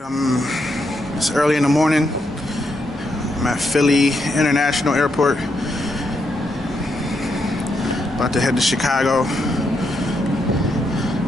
Um, it's early in the morning. I'm at Philly International Airport. About to head to Chicago.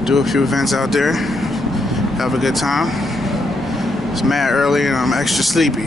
Do a few events out there. Have a good time. It's mad early and I'm extra sleepy.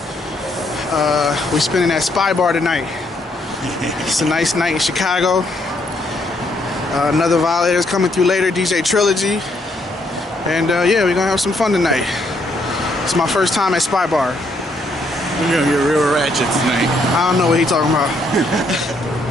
Uh, we spinning at Spy Bar tonight. it's a nice night in Chicago. Uh, another Violator's coming through later, DJ Trilogy. And uh, yeah, we're gonna have some fun tonight. It's my first time at Spy Bar. We're gonna get real ratchet tonight. I don't know what he talking about.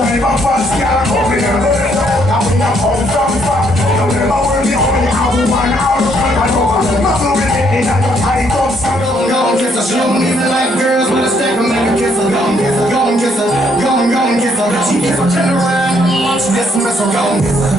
Drive a fast car, come here. Now we are home from far. Don't ever worry, only have one hour. I know, muscle with it in your tight up. Go and kiss her. She don't like girls with a stack of make kiss her. Go and kiss her. Go and kiss her. Go and go and kiss. She kiss her, around, watch this missile. And her.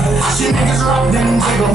Rock them, jiggle.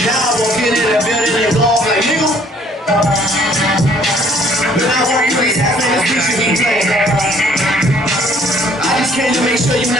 Now I walk into the building and go like nigga.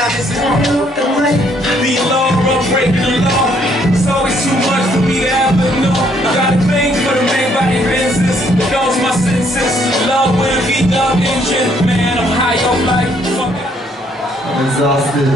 Make sure you're not missing. Being low, rough, breaking the law. It's always too much for me to ever know. I got a claim for the main body business. It goes my senses. Love with a V love engine. Man, I'm high up like fuck. exhausted.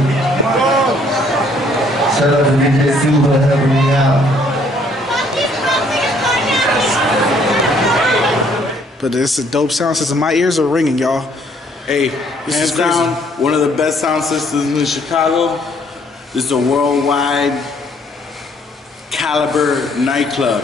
Shout out to DJ Silva helping me out. But this is a dope sound system. My ears are ringing, y'all. Hey, This hands is down, one of the best sound systems in Chicago. This is a worldwide caliber nightclub.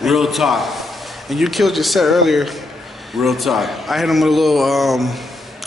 Real talk. And you killed your set earlier. Real talk. I hit him with a little, um,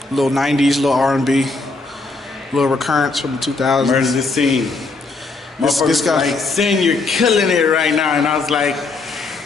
little '90s, little R&B, little recurrence from the 2000s. Murder the scene. This- this guy- like, Sin, you're killing it right now. And I was like,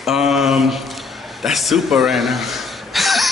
um, that's super right now.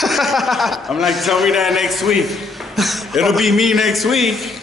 I'm like, tell me that next week. It'll be me next week.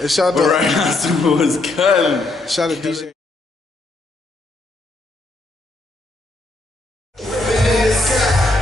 And shout out to, right now, Supa was killing. shout out to DJ.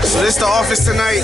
So this the office tonight.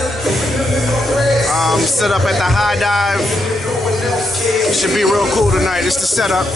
Um, set up at the High Dive. Should be real cool tonight. It's the setup.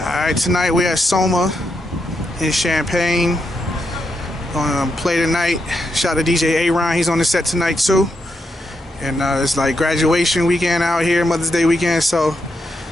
That. All right, tonight we at Soma in Champaign. Gonna play tonight. Shout out to DJ Aaron. He's on the set tonight too. And uh, it's like graduation weekend out here, Mother's Day weekend. So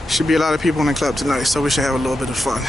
should be a lot of people in the club tonight. So we should have a little bit of fun.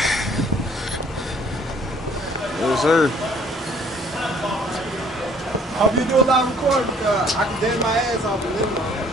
Yes, sir. Hope you do a live recording because I can dance my ass off and live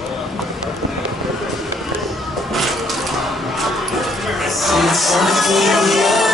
It's something